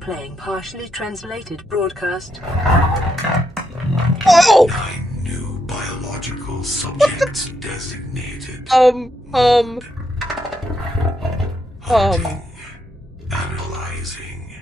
Playing partially translated broadcast. Oh! Nine new biological subjects designated. Um, um, um. Hunting, um. analyzing,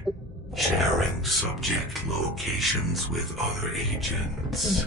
sharing subject locations with other agents.